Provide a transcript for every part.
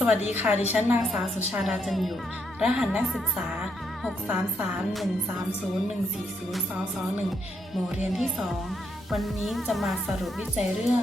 สวัสดีค่ะ ดิฉันนางสาวสุชาดาจันอยู่ รหัสนักศึกษา 633-130-140-221 หมู่เรียนที่ 2 วันนี้จะมาสรุปวิจัยเรื่อง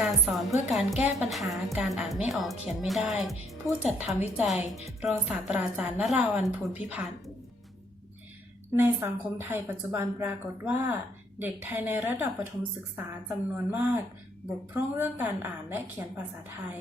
การสอนเพื่อการแก้ปัญหาการอ่านไม่ออกเขียนไม่ได้ ผู้จัดทำวิจัย รองศาสตราจารย์นราวันพูลพิพัฒน์ ในสังคมไทยปัจจุบันปรากฏว่า เด็กไทยในระดับประถมศึกษาจำนวนมากบกพร่องเรื่องการอ่านและเขียนภาษาไทย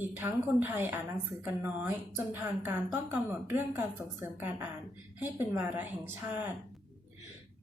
อีกทั้งคนไทยอ่านหนังสือกันน้อย จนทางการต้องกำหนดเรื่องการส่งเสริมการอ่านให้เป็นวาระแห่งชาติ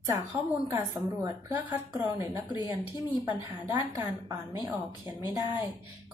จากข้อมูลการสำรวจเพื่อคัดกรองเด็กนักเรียนที่มีปัญหาด้านการอ่านไม่ออกเขียนไม่ได้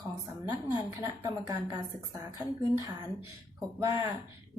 ของสำนักงานคณะกรรมการการศึกษาขั้นพื้นฐาน บว่า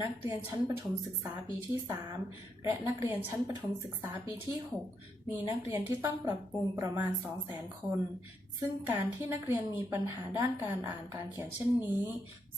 นักเรียนชั้นประถมศึกษาปีที่ 3 และนักเรียนชั้นประถมศึกษาปีที่ 6 มีนักเรียนที่ต้องปรับปรุงประมาณ 200,000 คน ซึ่งการที่นักเรียนมีปัญหาด้านการอ่านการเขียนเช่นนี้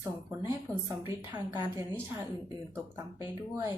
ส่งผลให้ผลสำฤทธิ์ทางการเรียนวิชาอื่น ๆ ตกต่ำไปด้วย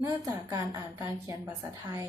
เนื่องจากการอ่านการเขียนภาษาไทย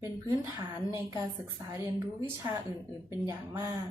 เป็นพื้นฐานในการศึกษาเรียนรู้วิชาอื่น ๆ เป็นอย่างมาก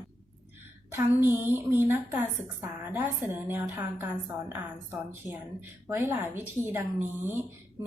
ทั้งนี้มีนักการศึกษาได้เสนอแนวทางการสอนอ่านสอนเขียน ไว้หลายวิธีดังนี้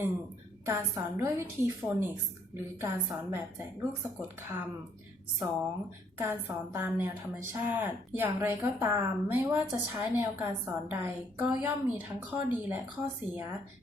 1. การสอนด้วยวิธีโฟนิกส์ หรือการสอนแบบแจกลูกสะกดคำ 2. การสอนตามแนวธรรมชาติ อย่างไรก็ตามไม่ว่าจะใช้แนวการสอนใด ก็ย่อมมีทั้งข้อดีและข้อเสีย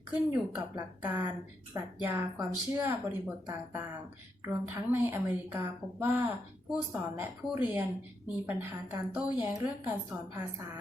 ขึ้นอยู่กับหลักการปรัชญาความเชื่อบริบทต่างๆ รวมทั้งในอเมริกาพบว่า ผู้สอนและผู้เรียนมีปัญหาการโต้แย้งเรื่องการสอนภาษา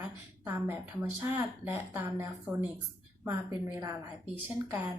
ตามแบบธรรมชาติ และตามแนวโฟนิกส์มาเป็นเวลาหลายปีเช่นกัน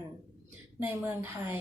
ในเมืองไทย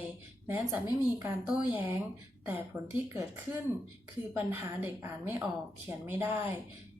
แม้จะไม่มีการโต้แย้ง แต่ผลที่เกิดขึ้นคือปัญหาเด็กอ่านไม่ออกเขียนไม่ได้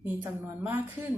มีจำนวนมากขึ้น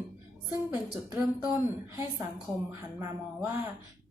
ซึ่งเป็นจุดเริ่มต้นให้สังคมหันมามองว่า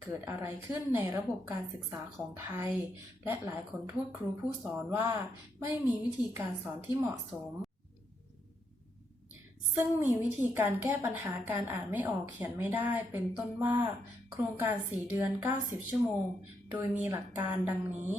เกิดอะไรขึ้นในระบบการศึกษาของไทย และหลายคนโทษครูผู้สอนว่า ไม่มีวิธีการสอนที่เหมาะสมซึ่งมีวิธีการแก้ปัญหาการอ่านไม่ออกเขียนไม่ได้เป็นต้นว่า โครงการ 4 เดือน 90 ชั่วโมง โดยมีหลักการดังนี้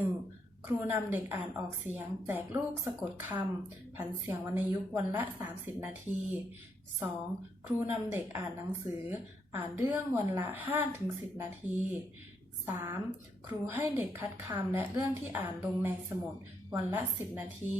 1. ครูนำเด็กอ่านออกเสียง แจกลูกสะกดคำผันเสียงวรรณยุกต์วันละ 30 นาที 2. ครูนำเด็กอ่านหนังสือ อ่านเรื่องวันละ 5-10 นาที 3. ครูให้เด็กคัดคำและเรื่องที่อ่านลงในสมุดวันละ 10 นาที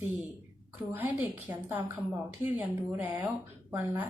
4. ครูให้เด็กเขียนตามคำบอกที่เรียนรู้แล้ว วันละ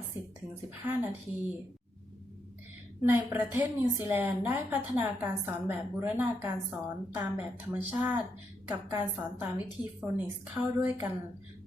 10-15 นาที ในประเทศนิวซีแลนด์ได้พัฒนาการสอนแบบบูรณาการสอนตามแบบธรรมชาติ กับการสอนตามวิธีโฟนิกส์เข้าด้วยกัน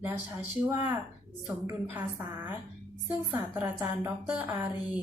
แล้วใช้ชื่อว่า สมดุลภาษา ซึ่งศาสตราจารย์ดรอารี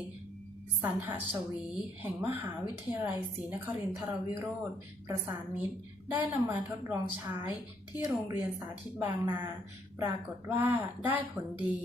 สันหชวี แห่งมหาวิทยาลัยศรีนครินทรวิโรธประสานมิตร ได้นำมาทดลองใช้ที่โรงเรียนสาธิตบางนา ปรากฏว่าได้ผลดี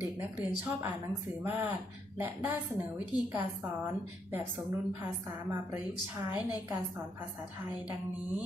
เด็กนักเรียนชอบอ่านหนังสือมาก และได้เสนอวิธีการสอนแบบสมดุลภาษามาประยุกต์ใช้ในการสอนภาษาไทยดังนี้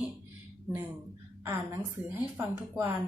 1. อ่านหนังสือให้ฟังทุกวัน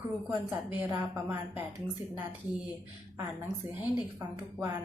ครูควรจัดเวลาประมาณ 8-10 นาที อ่านหนังสือให้เด็กฟังทุกวัน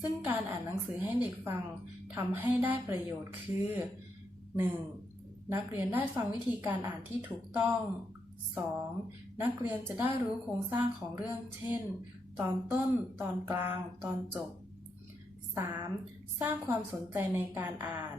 ซึ่งการอ่านหนังสือให้เด็กฟังทำให้ได้ประโยชน์คือ 1. นักเรียนได้ฟังวิธีการอ่านที่ถูกต้อง 2. นักเรียนจะได้รู้โครงสร้างของเรื่อง เช่น ตอนต้น ตอนกลาง ตอนจบ 3. สร้างความสนใจในการอ่าน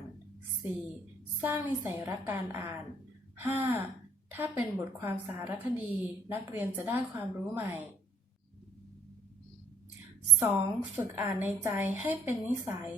4. สร้างนิสัยรักการอ่าน 5. ถ้าเป็นบทความสารคดี นักเรียนจะได้ความรู้ใหม่ 2. ฝึกอ่านในใจให้เป็นนิสัย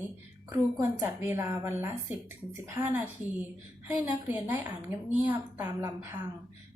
ครูควรจัดเวลาวันละ 10-15 นาที ให้นักเรียนได้อ่านเงียบๆ ตามลำพัง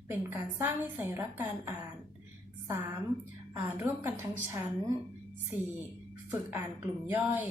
เป็นการสร้างนิสัยรักการอ่าน 3. อ่านร่วมกันทั้งชั้น 4. ฝึกอ่านกลุ่มย่อย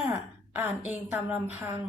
5. อ่านเองตามลำพัง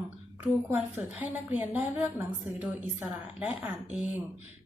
ครูควรฝึกให้นักเรียนได้เลือกหนังสือโดยอิสระและอ่านเอง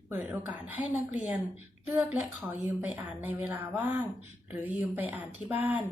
เปิดโอกาสให้นักเรียนเลือกและขอยืมไปอ่านในเวลาว่าง หรือยืมไปอ่านที่บ้าน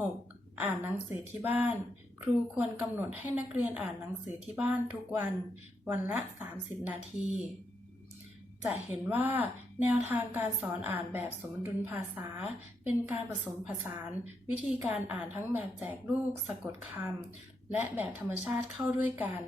6. อ่านหนังสือที่บ้าน ครูควรกำหนดให้นักเรียนอ่านหนังสือที่บ้านทุกวัน วันละ 30 นาที จะเห็นว่าแนวทางการสอนอ่านแบบสมดุลภาษา เป็นการผสมผสาน วิธีการอ่านทั้งแบบแจกลูก สะกดคำและแบบธรรมชาติเข้าด้วยกัน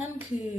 นั่นคือ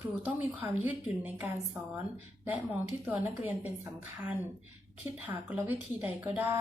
ครูต้องมีความยืดหยุ่นในการสอน และมองที่ตัวนักเรียนเป็นสำคัญ คิดหากลวิธีใดก็ได้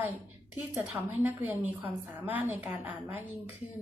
ที่จะทำให้นักเรียนมีความสามารถในการอ่านมากยิ่งขึ้น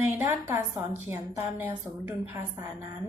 ในด้านการสอนเขียนตามแนวสมดุลภาษานั้น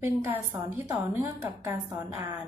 เป็นการสอนที่ต่อเนื่องกับการสอนอ่าน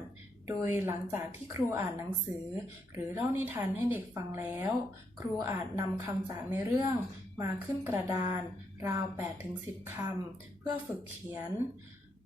โดยหลังจากที่ครูอ่านหนังสือ หรือเล่านิทานให้เด็กฟังแล้ว ครูอาจนำคำจากในเรื่องมาขึ้นกระดาน ราว 8-10 คำเพื่อฝึกเขียน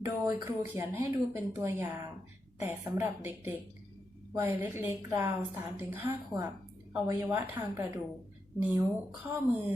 โดยครูเขียนให้ดูเป็นตัวอย่าง แต่สำหรับเด็กๆ วัยเล็กๆ ราว 3-5 ขวบ อวัยวะทางกระดูก นิ้ว ข้อมือ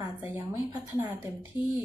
อาจจะยังไม่พัฒนาเต็มที่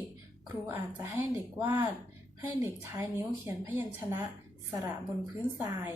ครูอาจจะให้เด็กวาด ให้เด็กใช้นิ้วเขียนพยัญชนะ สระบนพื้นทราย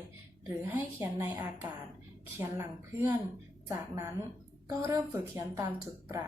หรือให้เขียนในอากาศ เขียนหลังเพื่อน จากนั้นก็เริ่มฝึกเขียนตามจุดประ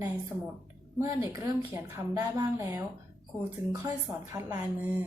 ในสมุด เมื่อเด็กเริ่มเขียนคำได้บ้างแล้ว ครูจึงค่อยสอนคัดลายมือ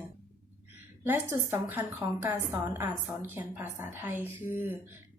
และจุดสำคัญของการสอนอ่านสอนเขียนภาษาไทยคือ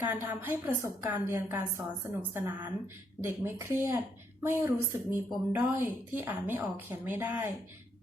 การทำให้ประสบการณ์เรียนการสอนสนุกสนาน เด็กไม่เครียด ไม่รู้สึกมีปมด้อยที่อ่านไม่ออกเขียนไม่ได้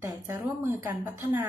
แต่จะร่วมมือกันพัฒนา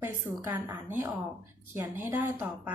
ไปสู่การอ่านให้ออกเขียนให้ได้ต่อไป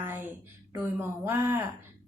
โดยมองว่า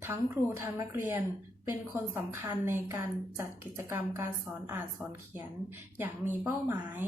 ทั้งครูทั้งนักเรียน เป็นคนสำคัญในการจัดกิจกรรมการสอนอ่านสอนเขียน อย่างมีเป้าหมาย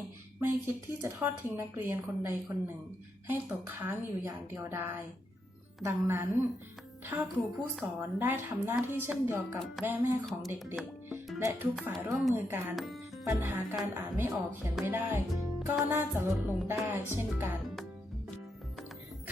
ไม่คิดที่จะทอดทิ้งนักเรียนคนใดคนหนึ่ง ให้ตกค้างอยู่อย่างเดียวดายดังนั้น ถ้าครูผู้สอนได้ทำหน้าที่เช่นเดียวกับแม่แม่ของเด็กๆ และทุกฝ่ายร่วมมือกัน ปัญหาการอ่านไม่ออกเขียนไม่ได้ ก็น่าจะลดลงได้เช่นกัน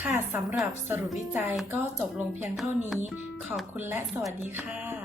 ค่ะสำหรับสรุปวิจัยก็จบลงเพียงเท่านี้ ขอบคุณและสวัสดีค่ะ